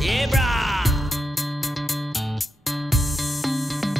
Yeah, brah.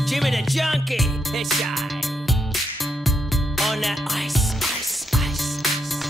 Jimmy the Junkie, this side. On the ice, ice, ice, ice.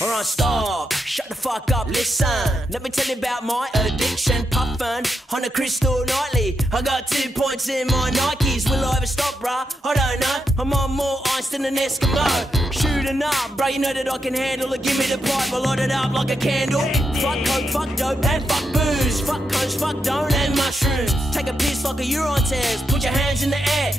Or on stop. Shut the fuck up, listen. Let me tell you about my addiction. Puffin on a crystal nightly. I got two points in my Nikes. Will I ever stop, bruh? I don't know. I'm on more ice than an Eskimo. Shooting up, bruh. You know that I can handle it. Give me the pipe, I'll light it up like a candle. Fuck coke, fuck dope, and fuck booze. Fuck coach, fuck don't, and mushrooms. Take a piss like a urine test. Put your hands in the air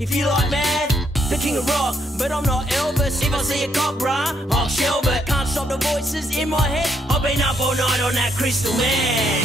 if you like mad the king of rock, but I'm not Elvis. If I see a cop, bruh, I'll shelve it. Can't stop the voices in my head. I've been up all night on that crystal mess.